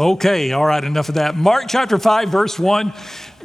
Okay, all right, enough of that. Mark chapter 5, verse 1.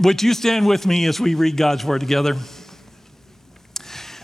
Would you stand with me as we read God's word together?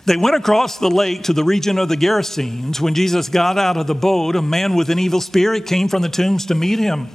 They went across the lake to the region of the Gerasenes. When Jesus got out of the boat, a man with an evil spirit came from the tombs to meet him.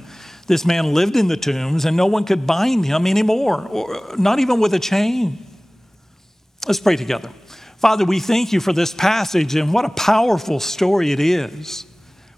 This man lived in the tombs, and no one could bind him anymore, or not even with a chain. Let's pray together. Father, we thank you for this passage, and what a powerful story it is.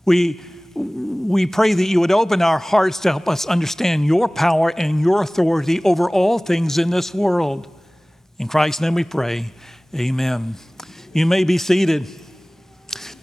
We, we pray that you would open our hearts to help us understand your power and your authority over all things in this world. In Christ's name we pray. Amen. You may be seated.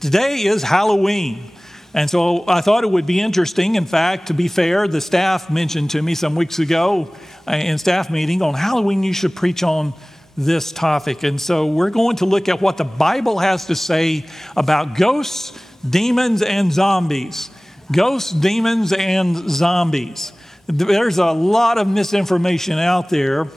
Today is Halloween. And so I thought it would be interesting. In fact, to be fair, the staff mentioned to me some weeks ago uh, in staff meeting on Halloween, you should preach on this topic. And so we're going to look at what the Bible has to say about ghosts, demons, and zombies. Ghosts, demons, and zombies. There's a lot of misinformation out there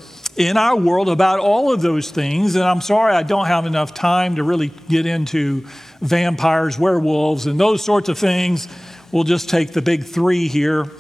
in our world about all of those things. And I'm sorry I don't have enough time to really get into vampires, werewolves, and those sorts of things. We'll just take the big three here.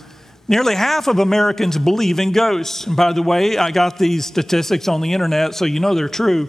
Nearly half of Americans believe in ghosts. And by the way, I got these statistics on the internet, so you know they're true.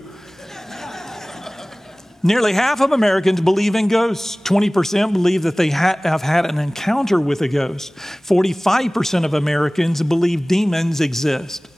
Nearly half of Americans believe in ghosts. 20% believe that they ha- have had an encounter with a ghost. 45% of Americans believe demons exist.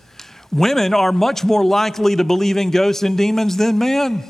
Women are much more likely to believe in ghosts and demons than men.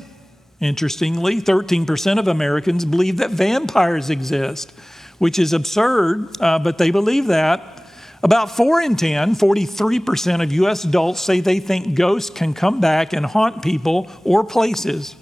Interestingly, 13% of Americans believe that vampires exist, which is absurd, uh, but they believe that. About 4 in 10, 43% of U.S. adults say they think ghosts can come back and haunt people or places.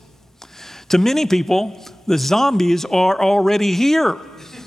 To many people, the zombies are already here.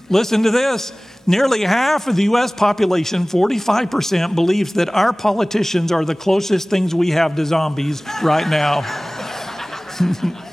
Listen to this. Nearly half of the U.S. population, 45%, believes that our politicians are the closest things we have to zombies right now.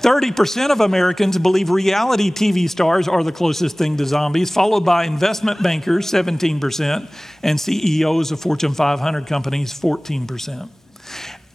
30% of Americans believe reality TV stars are the closest thing to zombies, followed by investment bankers, 17%, and CEOs of Fortune 500 companies, 14%.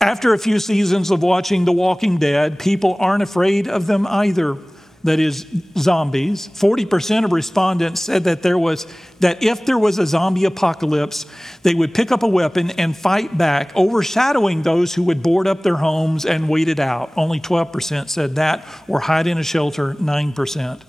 After a few seasons of watching The Walking Dead, people aren't afraid of them either. That is zombies. 40% of respondents said that there was that if there was a zombie apocalypse they would pick up a weapon and fight back overshadowing those who would board up their homes and wait it out. Only 12% said that or hide in a shelter 9%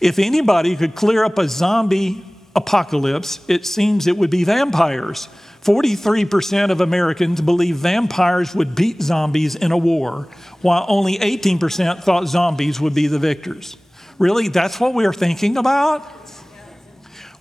if anybody could clear up a zombie apocalypse it seems it would be vampires 43% of Americans believe vampires would beat zombies in a war, while only 18% thought zombies would be the victors. Really? That's what we're thinking about?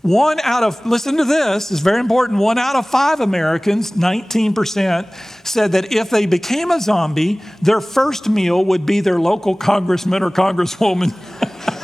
One out of, listen to this, it's very important. One out of five Americans, 19%, said that if they became a zombie, their first meal would be their local congressman or congresswoman.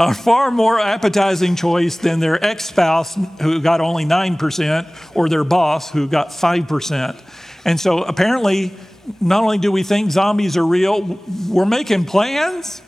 a far more appetizing choice than their ex spouse who got only 9% or their boss who got 5%. And so apparently, not only do we think zombies are real, we're making plans.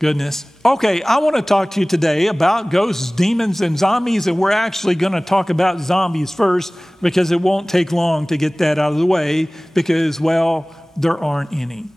Goodness. Okay, I want to talk to you today about ghosts, demons, and zombies, and we're actually going to talk about zombies first because it won't take long to get that out of the way because, well, there aren't any.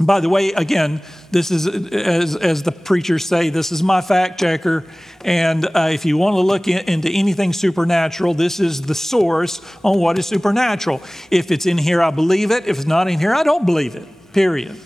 By the way, again, this is, as, as the preachers say, this is my fact checker. And uh, if you want to look in, into anything supernatural, this is the source on what is supernatural. If it's in here, I believe it. If it's not in here, I don't believe it, period.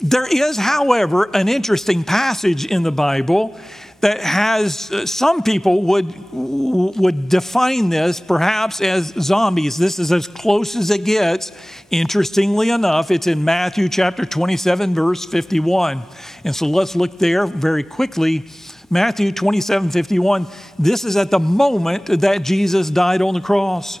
There is, however, an interesting passage in the Bible that has uh, some people would would define this perhaps as zombies this is as close as it gets interestingly enough it's in matthew chapter 27 verse 51 and so let's look there very quickly. Matthew 27 51 this is at the moment that jesus died on the cross.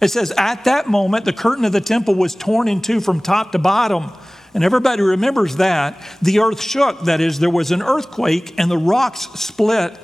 It says at that moment the curtain of the temple was torn in two from top to bottom. And everybody remembers that. The earth shook, that is, there was an earthquake and the rocks split.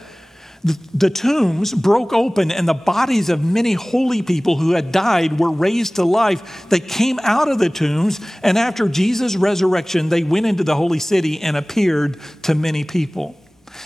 The, tombs broke open, and the bodies of many holy people who had died were raised to life. They came out of the tombs, and after Jesus' resurrection, they went into the holy city and appeared to many people.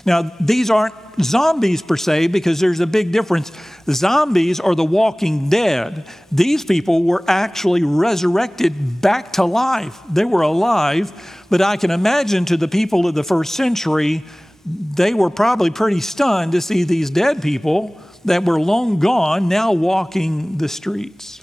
Now, these aren't zombies per se because there's a big difference. Zombies are the walking dead. These people were actually resurrected back to life. They were alive, but I can imagine to the people of the first century, they were probably pretty stunned to see these dead people that were long gone now walking the streets.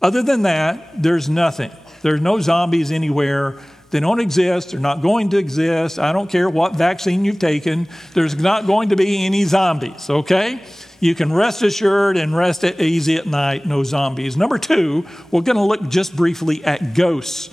Other than that, there's nothing. There's no zombies anywhere. They don't exist. They're not going to exist. I don't care what vaccine you've taken. There's not going to be any zombies, okay? You can rest assured and rest at easy at night, no zombies. Number two, we're going to look just briefly at ghosts.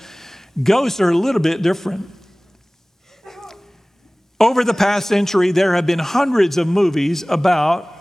Ghosts are a little bit different. Over the past century, there have been hundreds of movies about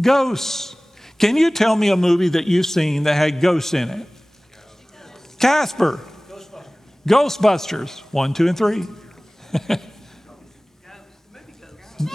ghosts. Can you tell me a movie that you've seen that had ghosts in it? Casper. Ghostbusters. One, two, and three.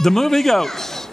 the movie Ghosts.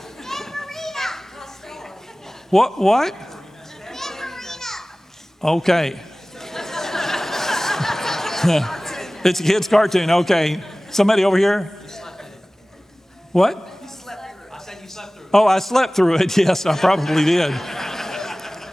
What? What? Okay. it's a kid's cartoon. Okay. Somebody over here? What? Oh, I slept through it. Yes, I probably did.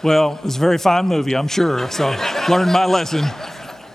Well, it's a very fine movie, I'm sure. So, learned my lesson.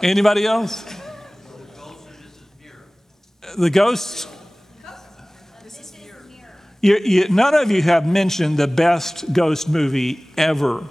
Anybody else? The ghosts? You, you, none of you have mentioned the best ghost movie ever.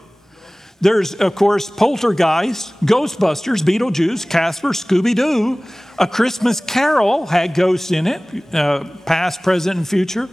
There's, of course, Poltergeist, Ghostbusters, Beetlejuice, Casper, Scooby Doo. A Christmas Carol had ghosts in it, uh, past, present, and future.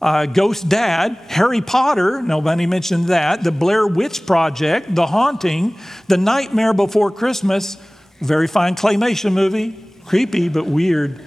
Uh, Ghost Dad, Harry Potter, nobody mentioned that. The Blair Witch Project, The Haunting, The Nightmare Before Christmas, very fine claymation movie, creepy but weird.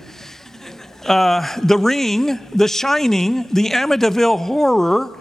Uh, the Ring, The Shining, The Amityville Horror,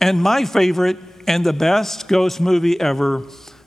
and my favorite and the best ghost movie ever,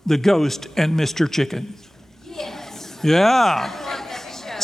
The Ghost and Mr. Chicken. Yes. Yeah.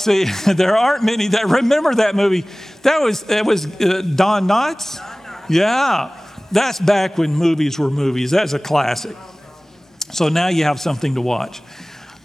See, there aren't many that remember that movie. That was that was uh, Don Knotts. Yeah, that's back when movies were movies. That's a classic. So now you have something to watch.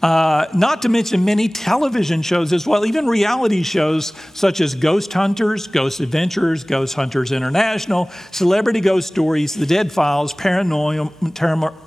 Uh, not to mention many television shows as well, even reality shows such as Ghost Hunters, Ghost Adventures, Ghost Hunters International, Celebrity Ghost Stories, The Dead Files, Paranormal,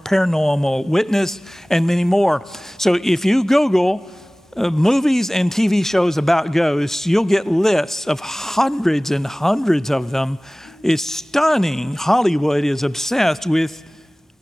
Paranormal Witness, and many more. So if you Google uh, movies and TV shows about ghosts, you'll get lists of hundreds and hundreds of them. It's stunning. Hollywood is obsessed with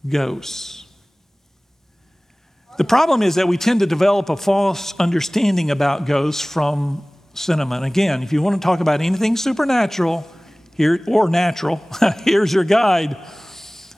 ghosts. The problem is that we tend to develop a false understanding about ghosts from cinema. And again, if you want to talk about anything supernatural here or natural, here's your guide.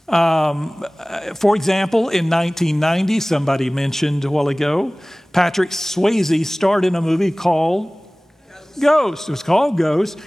Um, for example, in 1990, somebody mentioned a while ago, Patrick Swayze starred in a movie called Ghost. It was called Ghost.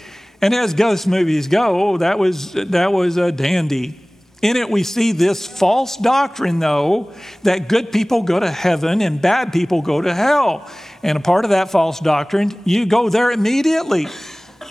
And as ghost movies go, that was, that was a dandy. In it, we see this false doctrine, though, that good people go to heaven and bad people go to hell. And a part of that false doctrine, you go there immediately.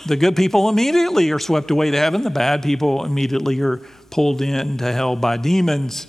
The good people immediately are swept away to heaven, the bad people immediately are pulled into hell by demons.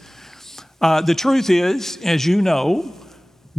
Uh, the truth is, as you know,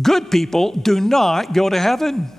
good people do not go to heaven,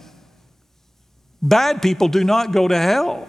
bad people do not go to hell.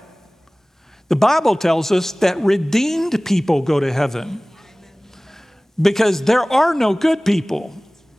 The Bible tells us that redeemed people go to heaven because there are no good people.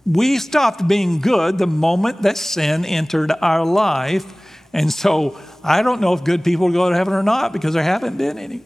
We stopped being good the moment that sin entered our life. And so I don't know if good people go to heaven or not because there haven't been any.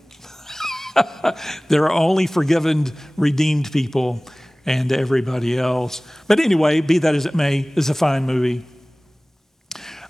there are only forgiven, redeemed people and everybody else. But anyway, be that as it may, is a fine movie.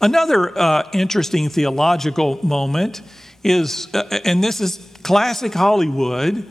Another uh, interesting theological moment is, uh, and this is classic Hollywood,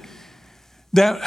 that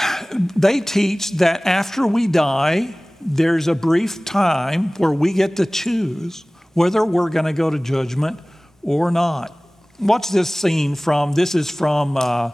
they teach that after we die, there's a brief time where we get to choose whether we're going to go to judgment or not. Watch this scene from, this is from uh,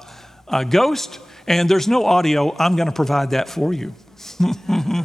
A ghost, and there's no audio. I'm going to provide that for you.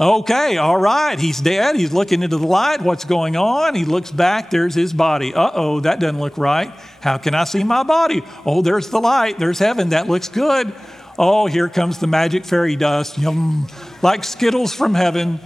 Okay, all right. He's dead. He's looking into the light. What's going on? He looks back. There's his body. Uh oh, that doesn't look right. How can I see my body? Oh, there's the light. There's heaven. That looks good. Oh, here comes the magic fairy dust. Yum, like Skittles from heaven.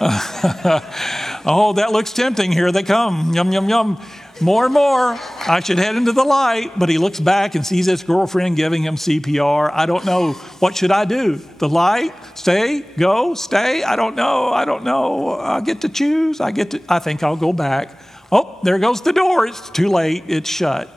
oh, that looks tempting. Here they come. Yum, yum, yum. More and more. I should head into the light. But he looks back and sees his girlfriend giving him CPR. I don't know. What should I do? The light? Stay? Go? Stay? I don't know. I don't know. I get to choose. I get to, I think I'll go back. Oh, there goes the door. It's too late. It's shut.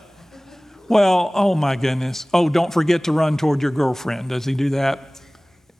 Well, oh my goodness. Oh, don't forget to run toward your girlfriend. Does he do that?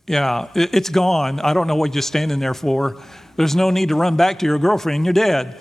Yeah, it's gone. I don't know what you're standing there for. There's no need to run back to your girlfriend. You're dead.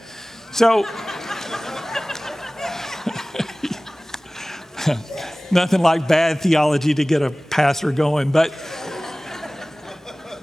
So, nothing like bad theology to get a pastor going. But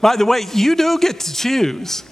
by the way, you do get to choose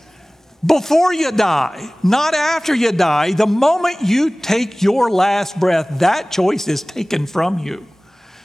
before you die, not after you die. The moment you take your last breath, that choice is taken from you.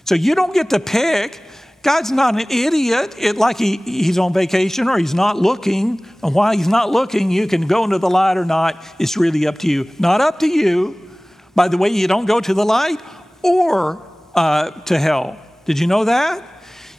So you don't get to pick. God's not an idiot, it, like he, he's on vacation or he's not looking. And while he's not looking, you can go into the light or not. It's really up to you. Not up to you. By the way, you don't go to the light or uh, to hell. Did you know that?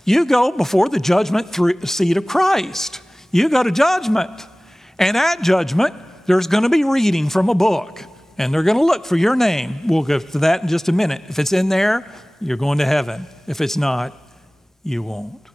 You go before the judgment through seat of Christ. You go to judgment. And at judgment, there's going to be reading from a book, and they're going to look for your name. We'll go to that in just a minute. If it's in there, you're going to heaven. If it's not, you won't.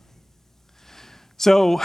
So,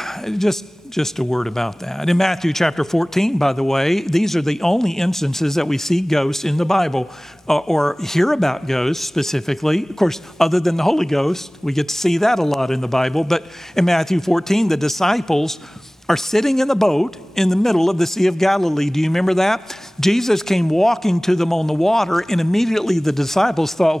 just, just a word about that. In Matthew chapter 14, by the way, these are the only instances that we see ghosts in the Bible uh, or hear about ghosts specifically. Of course, other than the Holy Ghost, we get to see that a lot in the Bible. But in Matthew 14, the disciples are sitting in the boat in the middle of the Sea of Galilee. Do you remember that? Jesus came walking to them on the water, and immediately the disciples thought,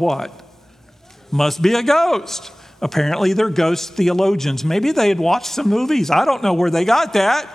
What? Must be a ghost. Apparently, they're ghost theologians. Maybe they had watched some movies. I don't know where they got that.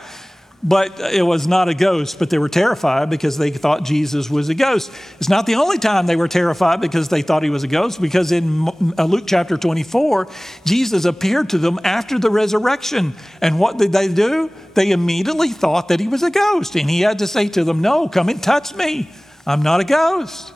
But it was not a ghost, but they were terrified because they thought Jesus was a ghost. It's not the only time they were terrified because they thought he was a ghost, because in uh, Luke chapter 24, Jesus appeared to them after the resurrection. And what did they do? They immediately thought that he was a ghost. And he had to say to them, No, come and touch me. I'm not a ghost.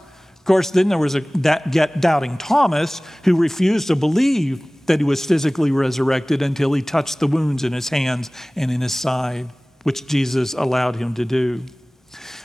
Of course, then there was a doubting Thomas who refused to believe that he was physically resurrected until he touched the wounds in his hands and in his side which Jesus allowed him to do.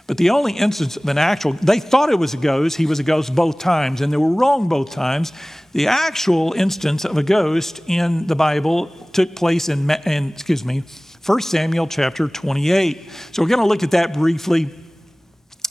But the only instance of an actual, they thought it was a ghost. He was a ghost both times, and they were wrong both times. The actual instance of a ghost in the Bible took place in, in excuse me, 1 Samuel chapter 28. So we're going to look at that briefly.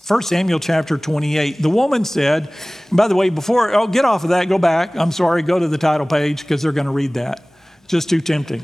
1 Samuel chapter 28. The woman said, by the way, before, oh, get off of that, go back. I'm sorry, go to the title page because they're going to read that. Just too tempting.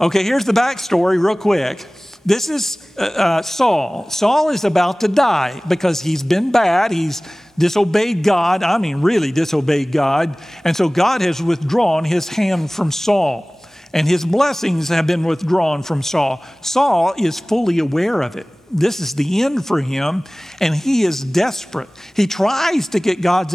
Okay, here's the backstory, real quick. This is uh, uh, Saul. Saul is about to die because he's been bad. He's disobeyed God. I mean, really disobeyed God. And so God has withdrawn his hand from Saul, and his blessings have been withdrawn from Saul. Saul is fully aware of it. This is the end for him, and he is desperate. He tries to get God's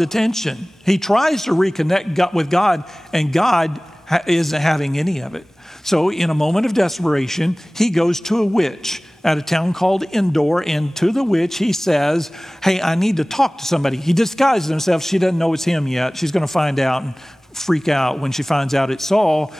attention, he tries to reconnect with God, and God isn't having any of it. So, in a moment of desperation, he goes to a witch at a town called Endor, and to the witch he says, Hey, I need to talk to somebody. He disguises himself. She doesn't know it's him yet. She's going to find out and freak out when she finds out it's Saul.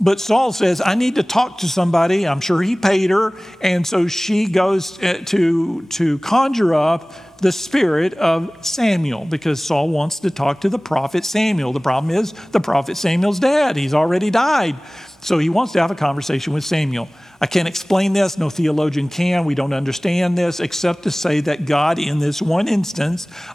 But Saul says, I need to talk to somebody. I'm sure he paid her. And so she goes uh, to, to conjure up the spirit of Samuel because Saul wants to talk to the prophet Samuel. The problem is, the prophet Samuel's dead, he's already died. So he wants to have a conversation with Samuel. I can't explain this, no theologian can. We don't understand this except to say that God, in this one instance,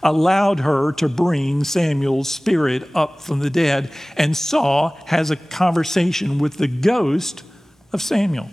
allowed her to bring Samuel's spirit up from the dead. And Saul has a conversation with the ghost of Samuel.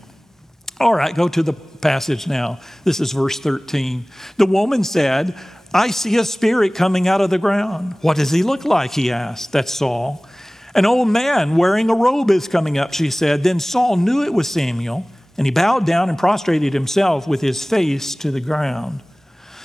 All right, go to the passage now. This is verse 13. The woman said, I see a spirit coming out of the ground. What does he look like? He asked. That's Saul. An old man wearing a robe is coming up, she said. Then Saul knew it was Samuel, and he bowed down and prostrated himself with his face to the ground.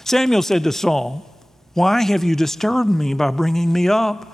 Samuel said to Saul, Why have you disturbed me by bringing me up?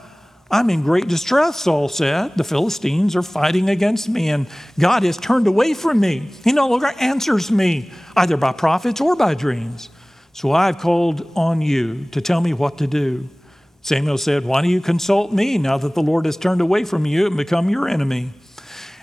I'm in great distress, Saul said. The Philistines are fighting against me, and God has turned away from me. He no longer answers me, either by prophets or by dreams. So I've called on you to tell me what to do. Samuel said, Why do you consult me now that the Lord has turned away from you and become your enemy?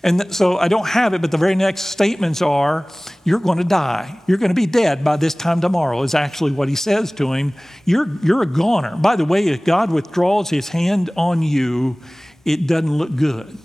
And so I don't have it, but the very next statements are, You're going to die. You're going to be dead by this time tomorrow, is actually what he says to him. You're, you're a goner. By the way, if God withdraws his hand on you, it doesn't look good.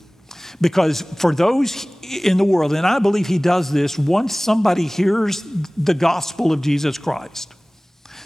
Because for those in the world, and I believe he does this once somebody hears the gospel of Jesus Christ.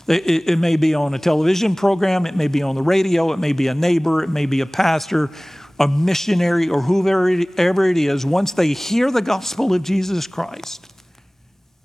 It, it, may be on a television program, it may be on the radio, it may be a neighbor, it may be a pastor, a missionary, or whoever it is. Once they hear the gospel of Jesus Christ,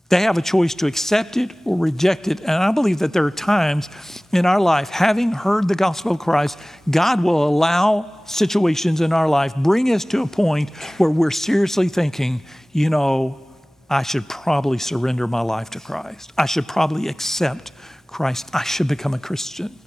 they have a choice to accept it or reject it. And I believe that there are times in our life, having heard the gospel of Christ, God will allow situations in our life, bring us to a point where we're seriously thinking, you know, I should probably surrender my life to Christ. I should probably accept Christ. I should become a Christian.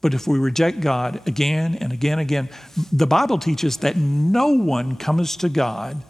But if we reject God again and again and again, the Bible teaches that no one comes to God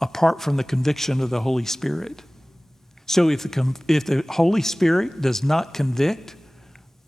apart from the conviction of the Holy Spirit. So if the, if the Holy Spirit does not convict,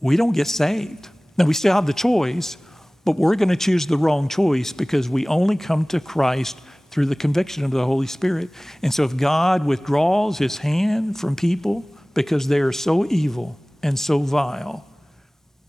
we don't get saved. Now, we still have the choice, but we're going to choose the wrong choice because we only come to Christ through the conviction of the Holy Spirit. And so, if God withdraws his hand from people because they are so evil and so vile,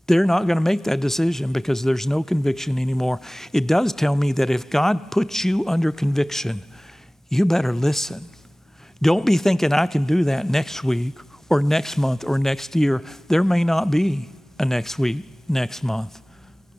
they're not going to make that decision because there's no conviction anymore. It does tell me that if God puts you under conviction, you better listen don't be thinking I can do that next week or next month or next year. There may not be a next week, next month,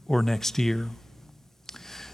or next year.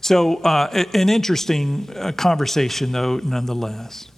So, uh, an interesting uh, conversation, though, nonetheless.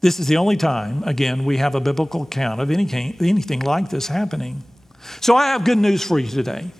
This is the only time, again, we have a biblical account of any, anything like this happening. So, I have good news for you today.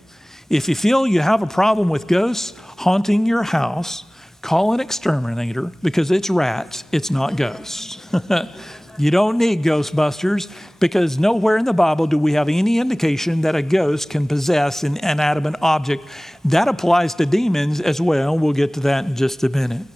If you feel you have a problem with ghosts haunting your house, Call an exterminator because it's rats, it's not ghosts. you don't need Ghostbusters because nowhere in the Bible do we have any indication that a ghost can possess an inanimate object. That applies to demons as well. We'll get to that in just a minute.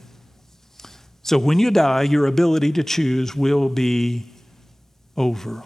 So when you die, your ability to choose will be over.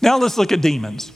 Now let's look at demons.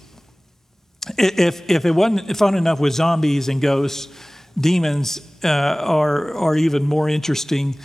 If, if it wasn't fun enough with zombies and ghosts, demons uh, are, are even more interesting.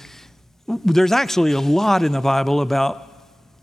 There's actually a lot in the Bible about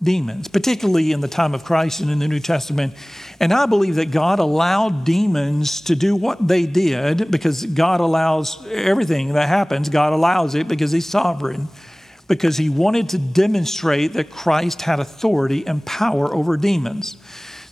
demons, particularly in the time of Christ and in the New Testament. And I believe that God allowed demons to do what they did because God allows everything that happens, God allows it because He's sovereign, because He wanted to demonstrate that Christ had authority and power over demons.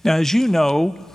Now, as you know,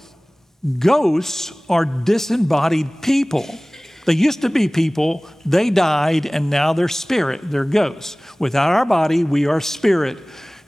ghosts are disembodied people. They used to be people, they died, and now they're spirit, they're ghosts. Without our body, we are spirit.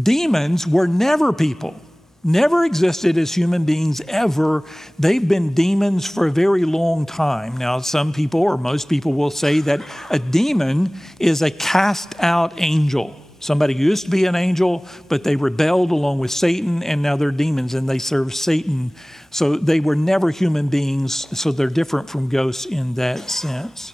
Demons were never people, never existed as human beings ever. They've been demons for a very long time. Now, some people, or most people, will say that a demon is a cast out angel. Somebody used to be an angel, but they rebelled along with Satan, and now they're demons and they serve Satan so they were never human beings, so they're different from ghosts in that sense.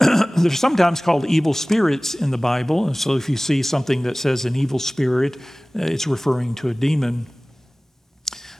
they're sometimes called evil spirits in the Bible. And so if you see something that says an evil spirit, uh, it's referring to a demon.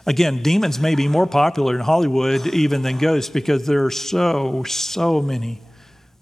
Again, demons may be more popular in Hollywood even than ghosts because there are so, so many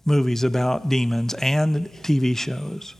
movies about demons and TV shows.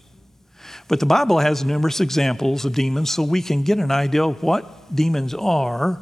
But the Bible has numerous examples of demons so we can get an idea of what demons are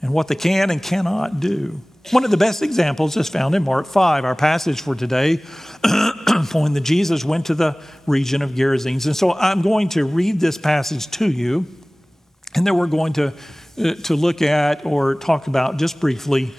and what they can and cannot do. One of the best examples is found in Mark 5, our passage for today, when that Jesus went to the region of Gerasenes. And so I'm going to read this passage to you, and then we're going to, uh, to look at or talk about just briefly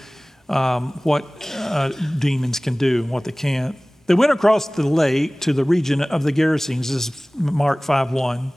um, what uh, demons can do and what they can't. They went across the lake to the region of the Gerasenes. This is Mark 5 1.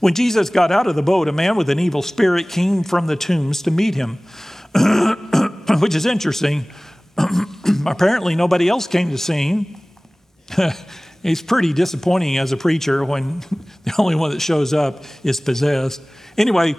When Jesus got out of the boat, a man with an evil spirit came from the tombs to meet him, which is interesting. Apparently, nobody else came to see him. It's pretty disappointing as a preacher when the only one that shows up is possessed. Anyway,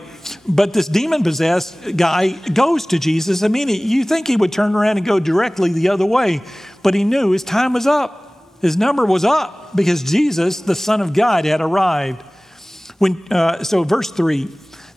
but this demon possessed guy goes to Jesus. I mean, you think he would turn around and go directly the other way, but he knew his time was up. His number was up because Jesus, the Son of God, had arrived. When, uh, so, verse 3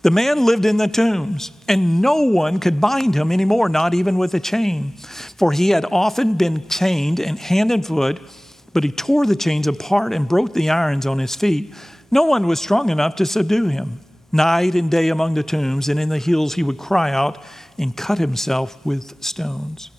the man lived in the tombs, and no one could bind him anymore, not even with a chain. For he had often been chained and hand and foot, but he tore the chains apart and broke the irons on his feet. No one was strong enough to subdue him. Night and day among the tombs and in the hills he would cry out and cut himself with stones.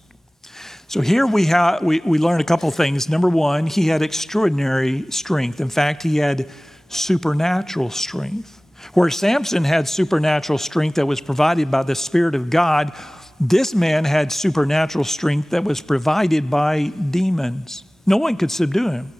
So here we, have, we, we learn a couple things. Number one, he had extraordinary strength. In fact, he had supernatural strength. Where Samson had supernatural strength that was provided by the Spirit of God, this man had supernatural strength that was provided by demons. No one could subdue him.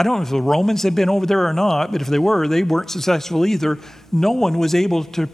I don't know if the Romans had been over there or not, but if they were, they weren't successful either. No one was able to,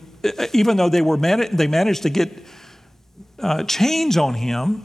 even though they were they managed to get uh, chains on him,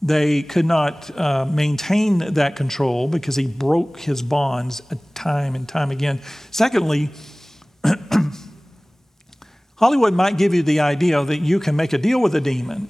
they could not uh, maintain that control because he broke his bonds time and time again. Secondly, Hollywood might give you the idea that you can make a deal with a demon.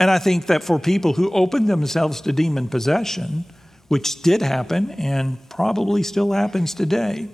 And I think that for people who open themselves to demon possession, which did happen and probably still happens today,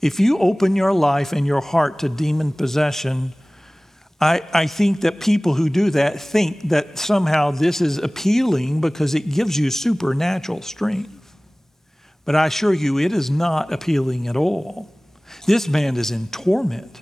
if you open your life and your heart to demon possession, I, I think that people who do that think that somehow this is appealing because it gives you supernatural strength. But I assure you, it is not appealing at all. This man is in torment.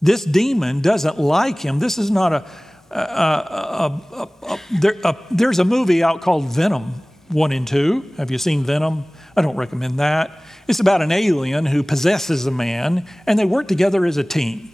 This demon doesn't like him. This is not a. a, a, a there, there's a movie out called Venom 1 and 2. Have you seen Venom? I don't recommend that. It's about an alien who possesses a man, and they work together as a team.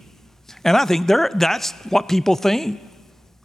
And I think that's what people think.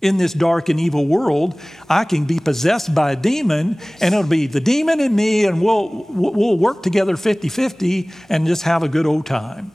In this dark and evil world, I can be possessed by a demon, and it'll be the demon and me, and we'll, we'll work together 50 50 and just have a good old time.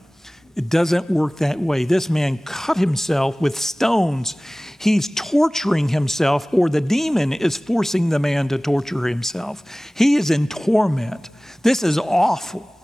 It doesn't work that way. This man cut himself with stones. He's torturing himself, or the demon is forcing the man to torture himself. He is in torment. This is awful.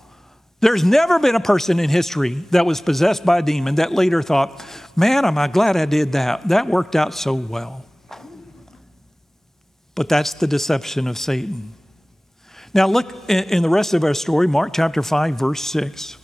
There's never been a person in history that was possessed by a demon that later thought, man, am I glad I did that. That worked out so well. But that's the deception of Satan. Now, look in the rest of our story, Mark chapter 5, verse 6.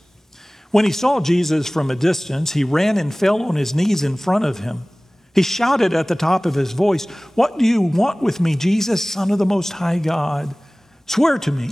When he saw Jesus from a distance, he ran and fell on his knees in front of him. He shouted at the top of his voice, What do you want with me, Jesus, Son of the Most High God? Swear to me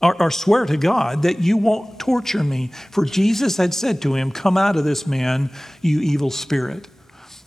or, or, swear to God that you won't torture me. For Jesus had said to him, Come out of this man, you evil spirit.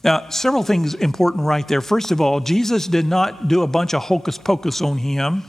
Now, several things important right there. First of all, Jesus did not do a bunch of hocus pocus on him.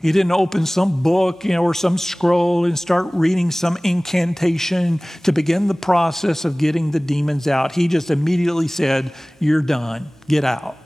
He didn't open some book you know, or some scroll and start reading some incantation to begin the process of getting the demons out. He just immediately said, You're done, get out.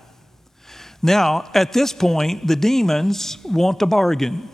Now, at this point, the demons want a bargain.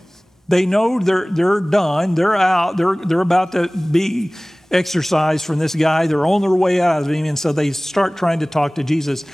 They know they're, they're done, they're out, they're, they're about to be exorcised from this guy, they're on their way out of him, and so they start trying to talk to Jesus.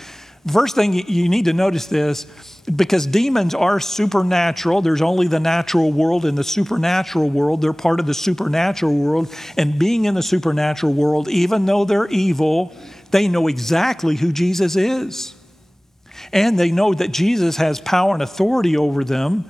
First thing you need to notice this because demons are supernatural. There's only the natural world and the supernatural world. They're part of the supernatural world. And being in the supernatural world, even though they're evil, they know exactly who Jesus is. And they know that Jesus has power and authority over them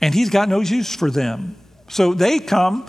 and he's got no use for them. So they come.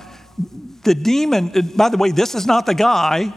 The demon, by the way, this is not the guy.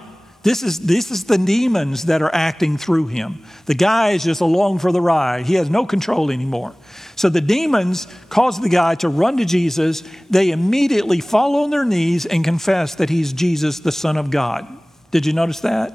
This is, this is the demons that are acting through him. The guy is just along for the ride. He has no control anymore. So the demons cause the guy to run to Jesus. They immediately fall on their knees and confess that he's Jesus, the Son of God. Did you notice that?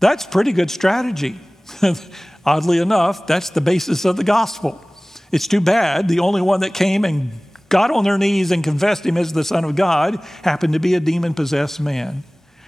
That's pretty good strategy. Oddly enough, that's the basis of the gospel. It's too bad the only one that came and got on their knees and confessed him as the Son of God happened to be a demon possessed man.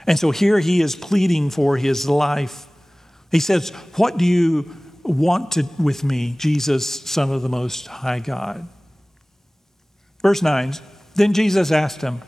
And so here he is pleading for his life. He says, What do you want to, with me, Jesus, Son of the Most High God? Verse 9 Then Jesus asked him,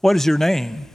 What is your name?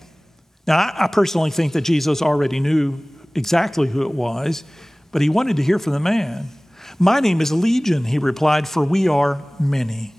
Now, I, I personally think that Jesus already knew exactly who it was, but he wanted to hear from the man. My name is Legion, he replied, for we are many.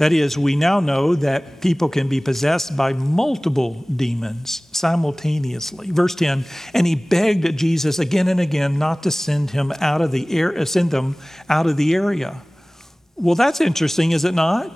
That is, we now know that people can be possessed by multiple demons simultaneously. Verse 10, and he begged Jesus again and again not to send him out of the air, send them out of the area. Well, that's interesting, is it not?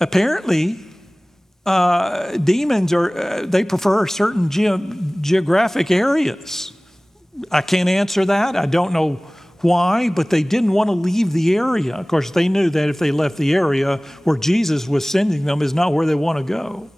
Apparently, uh, demons are uh, they prefer certain ge- geographic areas. I can't answer that. I don't know why? But they didn't want to leave the area. Of course, they knew that if they left the area where Jesus was sending them is not where they want to go.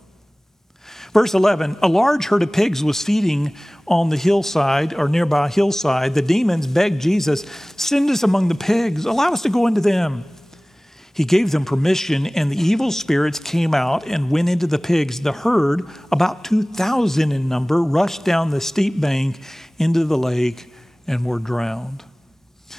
Verse 11 A large herd of pigs was feeding on the hillside or nearby hillside. The demons begged Jesus, Send us among the pigs, allow us to go into them. He gave them permission, and the evil spirits came out and went into the pigs. The herd, about 2,000 in number, rushed down the steep bank into the lake and were drowned.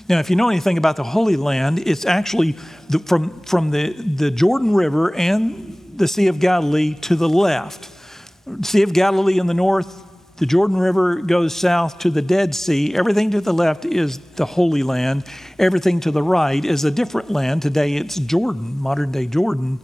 Now, if you know anything about the Holy Land, it's actually the, from, from the, the Jordan River and the Sea of Galilee to the left. Sea of Galilee in the north, the Jordan River goes south to the Dead Sea. Everything to the left is the Holy Land. Everything to the right is a different land. Today it's Jordan, modern day Jordan.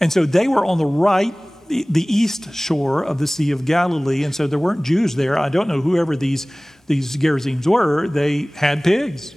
And so they were on the right, the, the east shore of the Sea of Galilee. And so there weren't Jews there. I don't know whoever these, these Gerasenes were. They had pigs.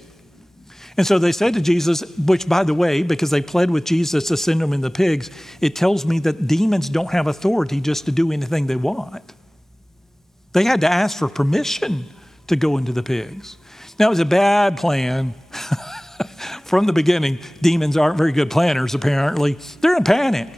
And so they said to Jesus, which, by the way, because they pled with Jesus to send them in the pigs, it tells me that demons don't have authority just to do anything they want. They had to ask for permission to go into the pigs. Now, it was a bad plan. From the beginning, demons aren't very good planners, apparently. They're in panic.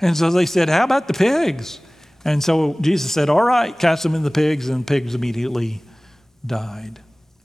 And so they said, How about the pigs? And so Jesus said, All right, cast them in the pigs, and the pigs immediately died,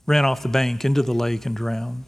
ran off the bank into the lake and drowned.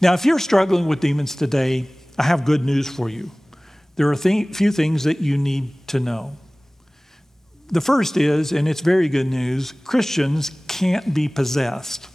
Now, if you're struggling with demons today, I have good news for you. There are a th- few things that you need to know. The first is, and it's very good news, Christians can't be possessed.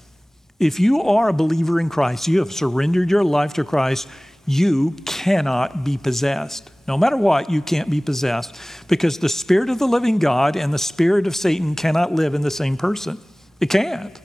If you are a believer in Christ, you have surrendered your life to Christ, you cannot be possessed. No matter what, you can't be possessed because the Spirit of the living God and the Spirit of Satan cannot live in the same person. It can't.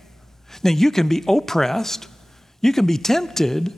Now, you can be oppressed, you can be tempted,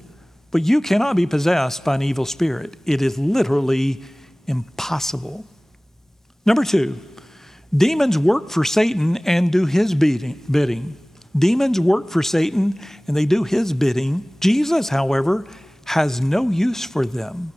but you cannot be possessed by an evil spirit. It is literally impossible. Number two, demons work for Satan and do his bidding. Demons work for Satan and they do his bidding. Jesus, however, has no use for them.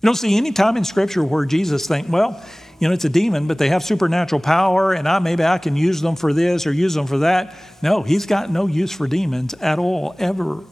You don't see any time in Scripture where Jesus think, well, you know, it's a demon, but they have supernatural power, and I maybe I can use them for this or use them for that. No, he's got no use for demons at all, ever.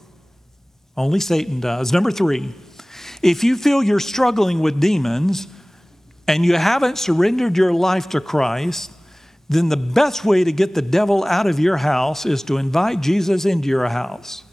Only Satan does. Number three, if you feel you're struggling with demons and you haven't surrendered your life to Christ, then the best way to get the devil out of your house is to invite Jesus into your house.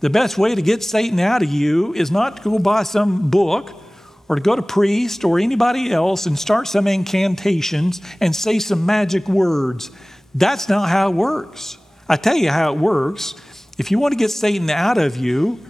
The best way to get Satan out of you is not to go buy some book or to go to priest or anybody else and start some incantations and say some magic words. That's not how it works. I tell you how it works. If you want to get Satan out of you,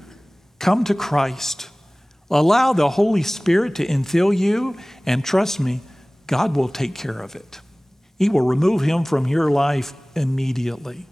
come to Christ. Allow the Holy Spirit to infill you, and trust me, God will take care of it. He will remove him from your life immediately.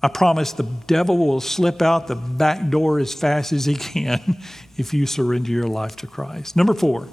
I promise the devil will slip out the back door as fast as he can if you surrender your life to Christ. Number four,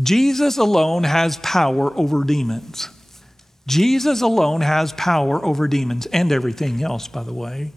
Jesus alone has power over demons. Jesus alone has power over demons and everything else, by the way.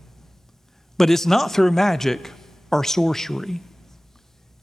But it's not through magic or sorcery,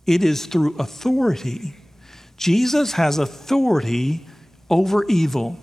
it is through authority. Jesus has authority over evil,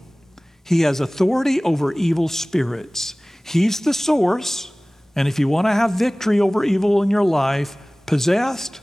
he has authority over evil spirits. He's the source. And if you want to have victory over evil in your life, possessed,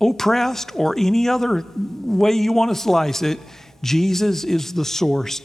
oppressed, or any other way you want to slice it, Jesus is the source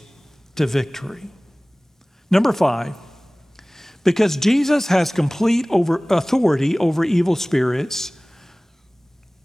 to victory. Number five, because Jesus has complete over authority over evil spirits,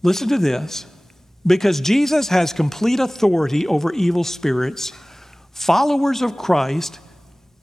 listen to this. Because Jesus has complete authority over evil spirits, followers of Christ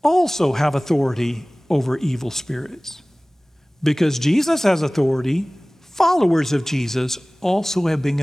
also have authority over evil spirits. Because Jesus has authority, followers of Jesus also have been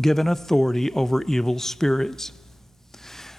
given authority over evil spirits.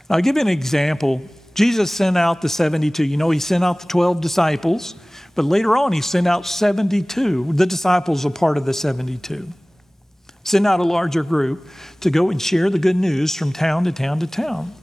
I'll give you an example. Jesus sent out the 72. You know, he sent out the 12 disciples, but later on, he sent out 72. The disciples are part of the 72. Sent out a larger group to go and share the good news from town to town to town.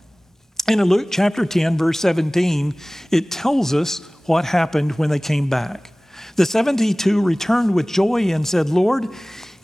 And in Luke chapter 10, verse 17, it tells us what happened when they came back. The 72 returned with joy and said, Lord,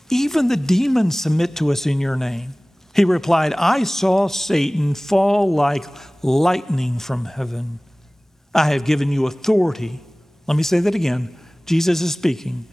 even the demons submit to us in your name. He replied, I saw Satan fall like lightning from heaven. I have given you authority. Let me say that again. Jesus is speaking.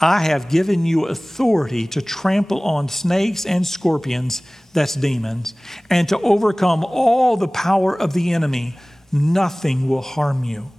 I have given you authority to trample on snakes and scorpions, that's demons, and to overcome all the power of the enemy. Nothing will harm you.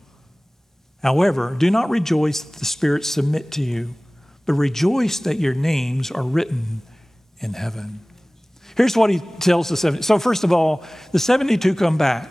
However, do not rejoice that the spirits submit to you, but rejoice that your names are written in heaven. Here's what he tells the 70. So, first of all, the 72 come back.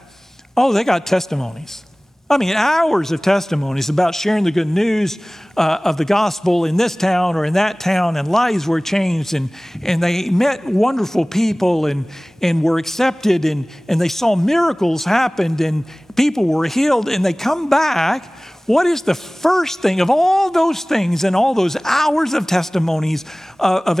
Oh, they got testimonies. I mean, hours of testimonies about sharing the good news uh, of the gospel in this town or in that town, and lives were changed, and, and they met wonderful people and, and were accepted, and, and they saw miracles happened, and people were healed, and they come back. What is the first thing of all those things and all those hours of testimonies uh, of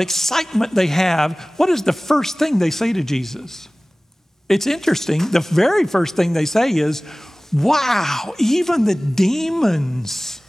excitement they have? What is the first thing they say to Jesus? It's interesting. The very first thing they say is, wow, even the demons,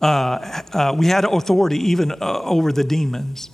uh, uh, we had authority even uh, over the demons.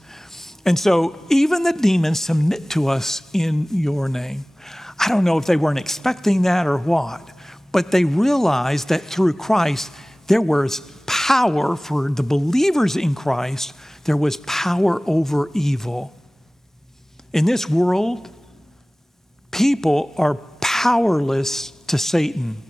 And so even the demons submit to us in your name. I don't know if they weren't expecting that or what, but they realized that through Christ, there was power for the believers in Christ, there was power over evil. In this world, people are powerless to Satan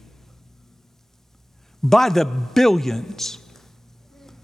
by the billions.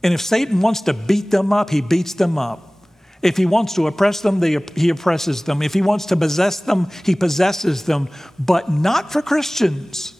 And if Satan wants to beat them up, he beats them up. If he wants to oppress them, they, he oppresses them. If he wants to possess them, he possesses them. But not for Christians.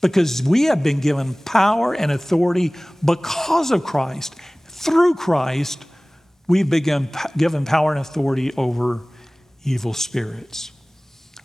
Because we have been given power and authority because of Christ. Through Christ, we've been given power and authority over evil spirits.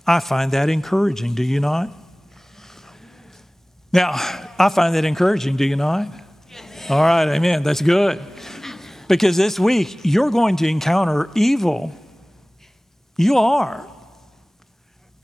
I find that encouraging, do you not? Now, I find that encouraging, do you not? Yes. All right, amen. That's good. Because this week, you're going to encounter evil. You are.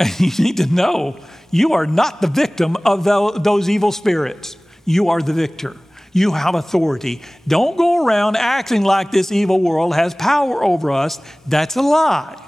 And you need to know you are not the victim of those evil spirits. You are the victor. You have authority. Don't go around acting like this evil world has power over us. That's a lie.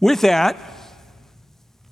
With that,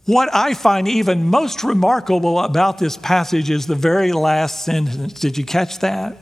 what I find even most remarkable about this passage is the very last sentence. Did you catch that?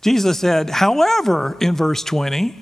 Jesus said, however, in verse 20,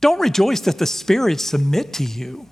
don't rejoice that the spirits submit to you.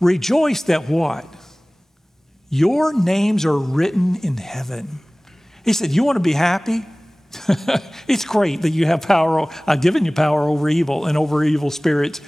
Rejoice that what? Your names are written in heaven. He said, You want to be happy? it's great that you have power. I've given you power over evil and over evil spirits.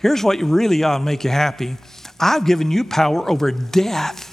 Here's what really ought to make you happy I've given you power over death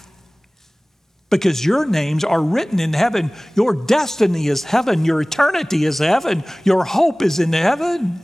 because your names are written in heaven. Your destiny is heaven. Your eternity is heaven. Your hope is in heaven.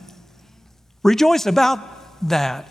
Rejoice about that.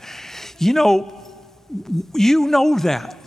You know, you know that.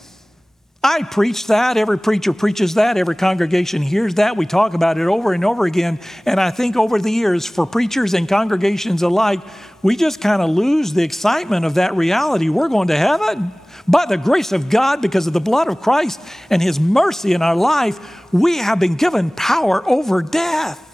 I preach that. Every preacher preaches that. Every congregation hears that. We talk about it over and over again. And I think over the years, for preachers and congregations alike, we just kind of lose the excitement of that reality. We're going to heaven. By the grace of God, because of the blood of Christ and His mercy in our life, we have been given power over death.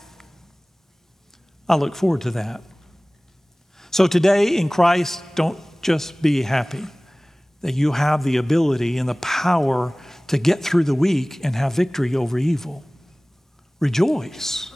I look forward to that. So today in Christ, don't just be happy that you have the ability and the power to get through the week and have victory over evil. Rejoice.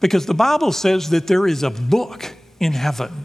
Because the Bible says that there is a book in heaven.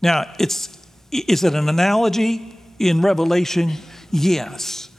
Now, it's, is it an analogy in Revelation? Yes.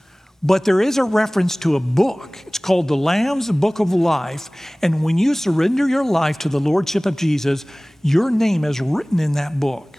But there is a reference to a book. It's called the Lamb's Book of Life. And when you surrender your life to the Lordship of Jesus, your name is written in that book.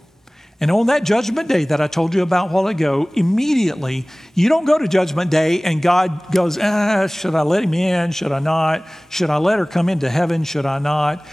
And on that judgment day that I told you about a while ago, immediately, you don't go to judgment day and God goes, ah, should I let him in? Should I not? Should I let her come into heaven? Should I not?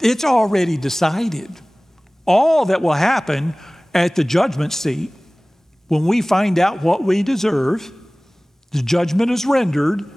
It's already decided. All that will happen at the judgment seat, when we find out what we deserve, the judgment is rendered,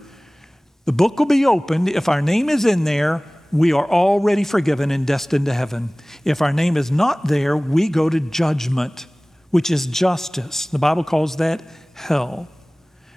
the book will be opened. If our name is in there, we are already forgiven and destined to heaven. If our name is not there, we go to judgment, which is justice. The Bible calls that hell.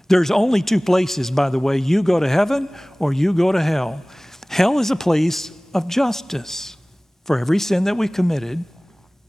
There's only two places, by the way you go to heaven or you go to hell. Hell is a place of justice. For every sin that we've committed,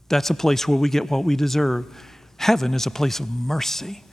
that's a place where we get what we deserve. Heaven is a place of mercy.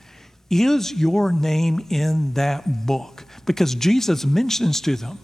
Is your name in that book? Because Jesus mentions to them,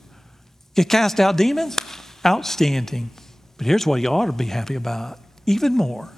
you cast out demons? outstanding. But here's what you ought to be happy about even more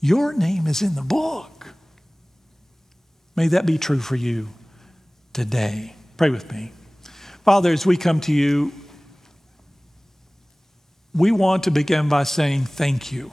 your name is in the book. May that be true for you today. Pray with me. Father, as we come to you, we want to begin by saying thank you.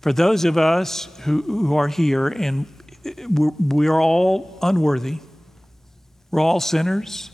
For those of us who, who are here and we're, we're all unworthy, we're all sinners,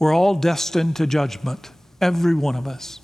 we're all destined to judgment, every one of us.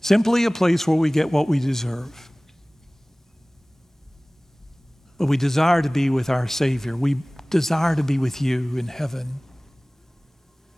Simply a place where we get what we deserve. But we desire to be with our Savior. We desire to be with you in heaven.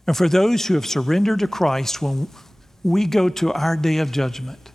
And for those who have surrendered to Christ, when we go to our day of judgment,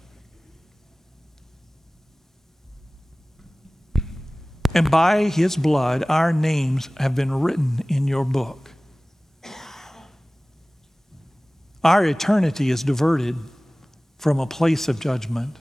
and by his blood, our names have been written in your book. Our eternity is diverted from a place of judgment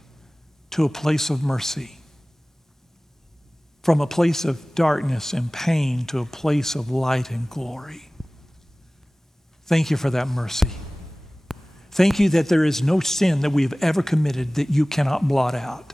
to a place of mercy, from a place of darkness and pain to a place of light and glory. Thank you for that mercy. Thank you that there is no sin that we've ever committed that you cannot blot out.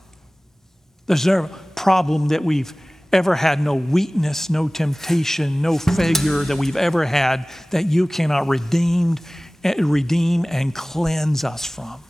There's no problem that we've ever had, no weakness, no temptation, no failure that we've ever had that you cannot redeem, redeem and cleanse us from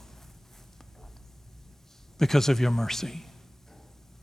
because of your mercy.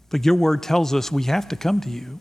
But your word tells us we have to come to you.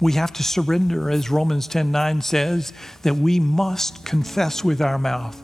We have to surrender, as Romans 10 9 says, that we must confess with our mouth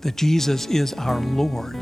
that Jesus is our Lord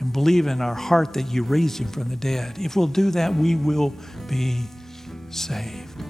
and believe in our heart that you raised him from the dead. If we'll do that, we will be saved.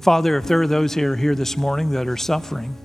Father, if there are those here here this morning that are suffering,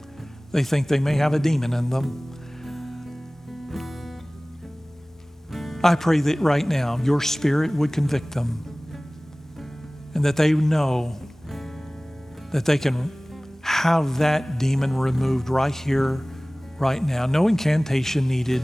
they think they may have a demon in them. I pray that right now your spirit would convict them and that they know that they can have that demon removed right here, right now. No incantation needed.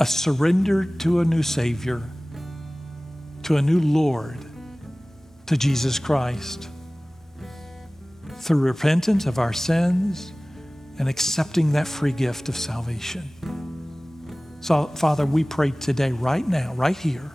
A surrender to a new Savior, to a new Lord, to Jesus Christ. Through repentance of our sins and accepting that free gift of salvation. So, Father, we pray today, right now, right here,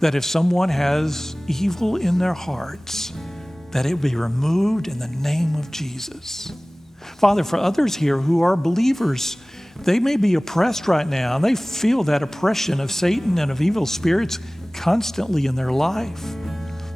that if someone has evil in their hearts, that it be removed in the name of Jesus. Father, for others here who are believers, they may be oppressed right now, and they feel that oppression of Satan and of evil spirits constantly in their life.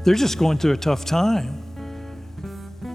They're just going through a tough time.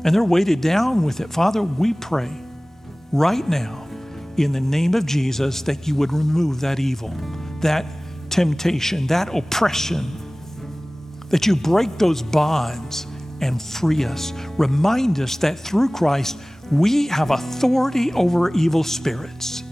And they're weighted down with it. Father, we pray right now in the name of Jesus that you would remove that evil, that temptation, that oppression, that you break those bonds and free us. Remind us that through Christ, we have authority over evil spirits.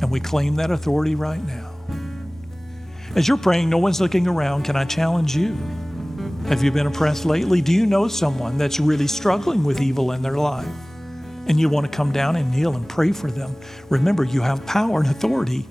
And we claim that authority right now. As you're praying, no one's looking around. Can I challenge you? Have you been oppressed lately? Do you know someone that's really struggling with evil in their life? and you want to come down and kneel and pray for them, remember you have power and authority.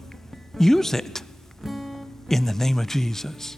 Use it in the name of Jesus.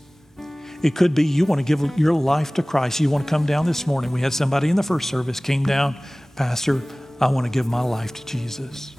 It could be you want to give your life to Christ. You want to come down this morning. We had somebody in the first service came down, Pastor, I want to give my life to Jesus.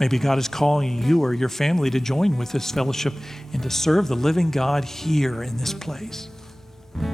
Maybe God is calling you or your family to join with this fellowship and to serve the living God here in this place.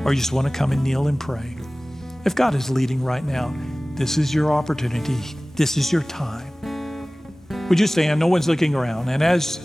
Or you just want to come and kneel and pray. If God is leading right now, this is your opportunity. This is your time. Would you stand? No one's looking around. And as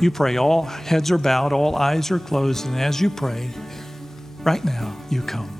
you pray, all heads are bowed, all eyes are closed. And as you pray, right now, you come.